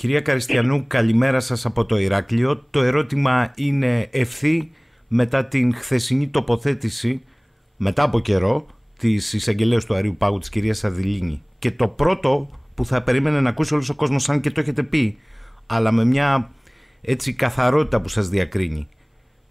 Κυρία Καριστιανού, καλημέρα σας από το Ηράκλειο. Το ερώτημα είναι ευθύ μετά την χθεσινή τοποθέτηση, μετά από καιρό, της εισαγγελέως του Αρίου Πάγου της κυρίας Αδηλίνη. Και το πρώτο που θα περίμενε να ακούσει όλος ο κόσμος, αν και το έχετε πει, αλλά με μια έτσι καθαρότητα που σας διακρίνει.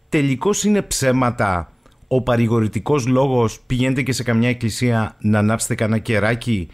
Τελικώς είναι ψέματα ο παρηγορητικός λόγος πηγαίνετε και σε καμιά εκκλησία να ανάψετε κανένα κεράκι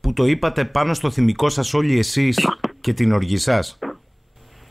που το είπατε πάνω στο θυμικό σας όλοι εσείς και την οργή σας.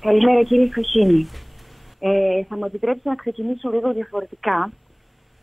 Καλημέρα κύριε Φασίνη. Ε, θα μου επιτρέψετε να ξεκινήσω λίγο διαφορετικά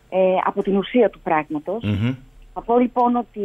ε, από την ουσία του πράγματος. Θα πω λοιπόν ότι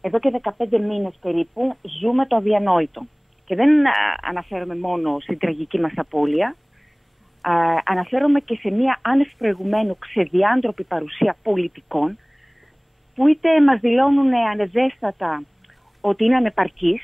εδώ και 15 μήνες περίπου ζούμε το αδιανόητο. Και δεν αναφέρομαι μόνο στην τραγική μας απώλεια, αναφέρομαι και σε μια άνευ προηγουμένου ξεδιάντροπη παρουσία πολιτικών που είτε μας δηλώνουν ανεδέστατα ότι είναι ανεπαρκείς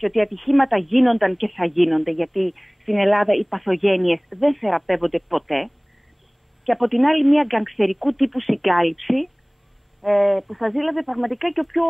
και ότι ατυχήματα γίνονταν και θα γίνονται γιατί στην Ελλάδα οι παθογένειες δεν θεραπεύονται ποτέ και από την άλλη μια γκαγκστερικού τύπου συγκάλυψη ε, που θα ζήλαβε πραγματικά και ο πιο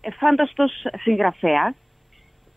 εφάνταστος συγγραφέας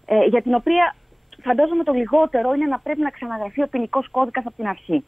ε, για την οποία φαντάζομαι το λιγότερο είναι να πρέπει να ξαναγραφεί ο ποινικός κώδικας από την αρχή.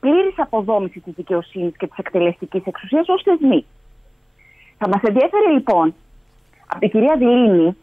Πλήρης αποδόμηση της δικαιοσύνης και της εκτελεστικής εξουσίας ως θεσμή. Θα μας ενδιαφέρει λοιπόν από την κυρία Δηλίνη,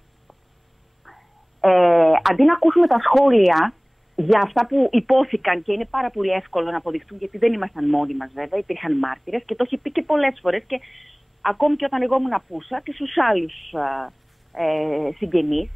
ε, αντί να ακούσουμε τα σχόλια για αυτά που υπόθηκαν και είναι πάρα πολύ εύκολο να αποδειχτούν, γιατί δεν ήμασταν μόνοι μας βέβαια, υπήρχαν μάρτυρες και το έχει πει και πολλές φορές και ακόμη και όταν εγώ ήμουν απούσα και στους άλλους ε, συγγενείς.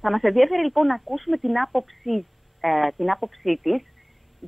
Θα μας ενδιαφέρει λοιπόν να ακούσουμε την άποψη, ε, την άποψή της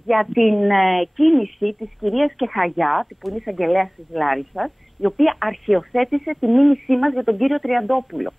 για την ε, κίνηση της κυρίας Κεχαγιά, που είναι εισαγγελέας της Λάρισας, η οποία αρχιοθέτησε τη μήνυσή μας για τον κύριο Τριαντόπουλο.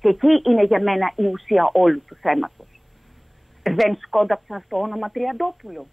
Και εκεί είναι για μένα η ουσία όλου του θέματος. Δεν σκόνταψαν στο όνομα Τριαντόπουλο.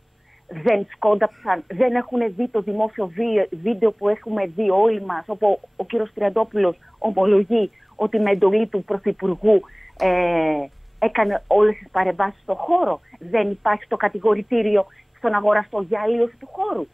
Δεν σκόνταψαν, δεν έχουν δει το δημόσιο βίντεο που έχουμε δει όλοι μας, όπου ο κύριος Τριαντόπουλος ομολογεί ότι με εντολή του Πρωθυπουργού ε, έκανε όλες τις παρεμβάσεις στο χώρο. Δεν υπάρχει το κατηγορητήριο στον αγοραστό για αλλίωση του χώρου.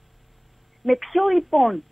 Με ποιο λοιπόν,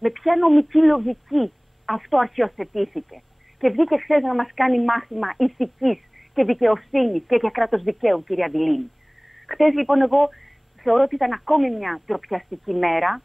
με ποια νομική λογική αυτό αρχιοθετήθηκε και βγήκε χθες να μας κάνει μάθημα ηθικής και δικαιοσύνης και για κράτος δικαίου, κυρία Δηλίνη. Χθες λοιπόν εγώ θεωρώ ότι ήταν ακόμη μια τροπιαστική μέρα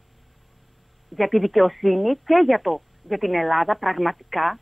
για τη δικαιοσύνη και για, το, για την Ελλάδα πραγματικά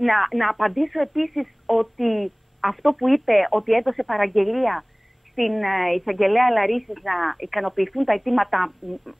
να, να απαντήσω επίσης ότι αυτό που είπε ότι έδωσε παραγγελία στην ε, εισαγγελέα Λαρίσης να ικανοποιηθούν τα αιτήματά,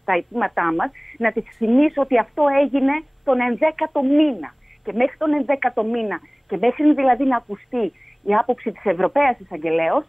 τα αιτήματά μας, να της θυμίσω ότι αυτό έγινε τον 11ο μήνα. Και μέχρι τον 11ο μήνα και μέχρι δηλαδή να ακουστεί η άποψη της Ευρωπαίας εισαγγελέως,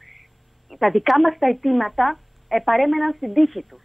τα δικά μας τα αιτήματα ε, παρέμεναν στην τύχη τους.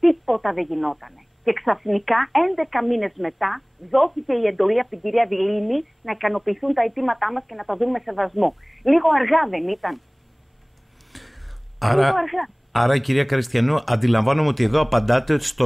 Τίποτα δεν γινότανε. Και ξαφνικά, 11 μήνες μετά, δόθηκε η εντολή από την κυρία Δηλίνη να ικανοποιηθούν τα αιτήματά μας και να τα δούμε με σεβασμό. Λίγο αργά δεν ήταν. Άρα, Λίγο αργά. Άρα, κυρία Καριστιανού, αντιλαμβάνομαι ότι εδώ απαντάτε στο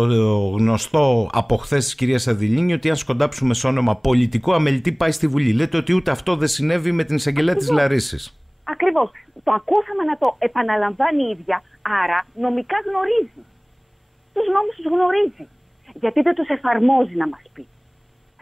γνωστό από χθες της κυρίας Αδηλίνη ότι αν σκοντάψουμε σε όνομα πολιτικό, αμελητή πάει στη Βουλή. Λέτε ότι ούτε αυτό δεν συνέβη με την εισαγγελέα της Λαρίσης. Ακριβώς. Το ακούσαμε να το επαναλαμβάνει η ίδια. Άρα, νομικά γνωρίζει. Τους νόμους τους γνωρίζει γιατί δεν τους εφαρμόζει να μας πει.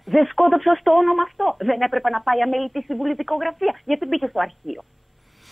Δεν σκότωψα στο όνομα αυτό. Δεν έπρεπε να πάει αμελητή στη βουλητικογραφία. Γιατί μπήκε στο αρχείο.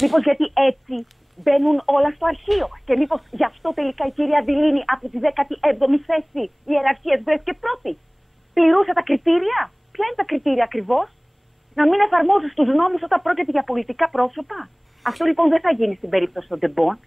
Μήπως γιατί έτσι μπαίνουν όλα στο αρχείο. Και μήπως γι' αυτό τελικά η κυρία Δηλίνη από τη 17η θέση ιεραρχία βρέθηκε πρώτη. Πληρούσε τα κριτήρια. Ποια είναι τα κριτήρια ακριβώς, Να μην εφαρμόζεις τους νόμους όταν πρόκειται για πολιτικά πρόσωπα. Αυτό λοιπόν δεν θα γίνει στην περίπτωση των Ντεμπόν.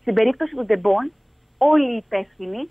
Στην περίπτωση των Ντεμπόν, όλοι οι υπεύθυνοι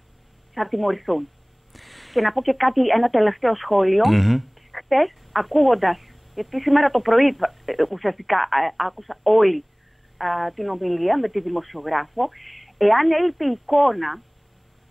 θα τιμωρηθούν. Και να πω και κάτι, ένα τελευταίο σχόλιο. Mm-hmm. Χθες, ακούγοντας, γιατί σήμερα το πρωί ε, ουσιαστικά ε, άκουσα όλη την ομιλία με τη δημοσιογράφο, εάν έλειπε η εικόνα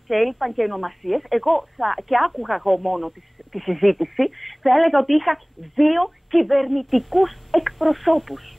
και έλειπαν και οι ονομασίες, εγώ θα, και άκουγα εγώ μόνο τη, τη συζήτηση, θα έλεγα ότι είχα δύο κυβερνητικούς εκπροσώπους.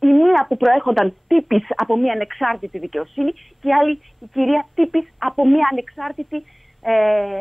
Η μία που προέρχονταν τύπης από μια ανεξάρτητη δικαιοσύνη και η άλλη η κυρία τύπης από μια ανεξάρτητη ε,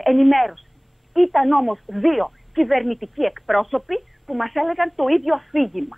ενημέρωση. Ήταν όμως δύο κυβερνητικοί εκπρόσωποι που μας έλεγαν το ίδιο αφήγημα.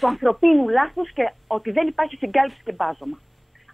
Του ανθρωπίνου λάθους και ότι δεν υπάρχει συγκάλυψη και μπάζωμα.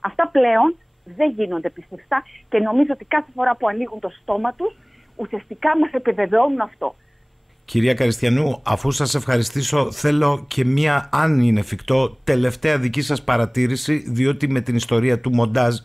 Αυτά πλέον δεν γίνονται πιστευτά και νομίζω ότι κάθε φορά που ανοίγουν το στόμα τους ουσιαστικά μας επιβεβαιώνουν αυτό. Κυρία Καριστιανού, αφού σας ευχαριστήσω, θέλω και μία, αν είναι εφικτό, τελευταία δική σας παρατήρηση, διότι με την ιστορία του μοντάζ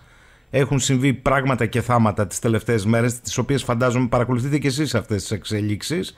έχουν συμβεί πράγματα και θάματα τις τελευταίες μέρες, τις οποίες φαντάζομαι παρακολουθείτε και εσείς αυτές τις εξελίξεις.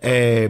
Ε,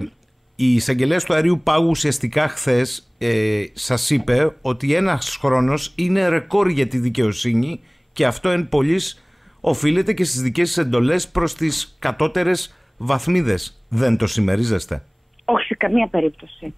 η εισαγγελέα του Αερίου Πάγου ουσιαστικά χθες ε, σας είπε ότι ένας χρόνος είναι ρεκόρ για τη δικαιοσύνη και αυτό εν πολλής οφείλεται και στις δικές σας εντολές προς τις κατώτερες βαθμίδες. Δεν το συμμερίζεστε; Όχι σε καμία περίπτωση.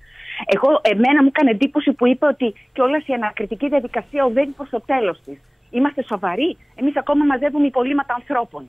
Εγώ, εμένα μου έκανε εντύπωση που είπε ότι και όλας η ανακριτική διαδικασία οδεύει προς το τέλος της. Είμαστε σοβαροί. Εμείς ακόμα μαζεύουμε υπολείμματα ανθρώπων.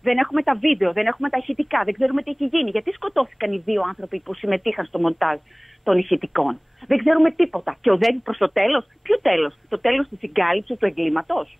Δεν έχουμε τα βίντεο, δεν έχουμε τα ηχητικά, δεν ξέρουμε τι έχει γίνει. Γιατί σκοτώθηκαν οι δύο άνθρωποι που συμμετείχαν στο μοντάζ των ηχητικών; Δεν ξέρουμε τίποτα. Και οδεύει προς το τέλος. Ποιο τέλος, το τέλος της συγκάλυψη του εγκλήματος;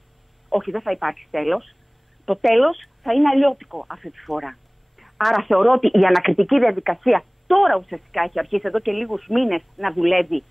Όχι, δεν θα υπάρξει τέλος. Το τέλος θα είναι αλλιώτικο αυτή τη φορά. Άρα θεωρώ ότι η ανακριτική διαδικασία τώρα ουσιαστικά έχει αρχίσει εδώ και λίγους μήνες να δουλεύει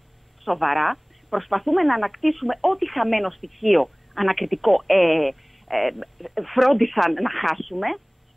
σοβαρά. Προσπαθούμε να ανακτήσουμε ό,τι χαμένο στοιχείο ανακριτικό ε, ε, φρόντισαν να χάσουμε.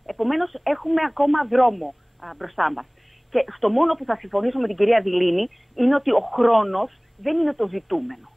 Επομένως έχουμε ακόμα δρόμο α, μπροστά μας. Και στο μόνο που θα συμφωνήσω με την κυρία Δηλίνη είναι ότι ο χρόνος δεν είναι το ζητούμενο.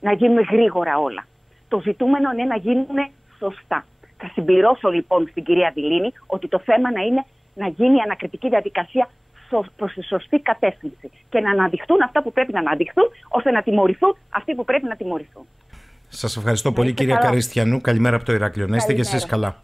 Να γίνουν γρήγορα όλα. Το ζητούμενο είναι να γίνουν σωστά. Θα συμπληρώσω λοιπόν στην κυρία Δηλίνη ότι το θέμα να είναι να γίνει η ανακριτική διαδικασία προς τη σωστή κατεύθυνση και να αναδειχθούν αυτά που πρέπει να αναδειχθούν, ώστε να τιμωρηθούν αυτοί που πρέπει να τιμωρηθούν. Σας ευχαριστώ πολύ, κυρία Καριστιανού. Καλημέρα από το Ηράκλειο. Να είστε και εσείς καλά.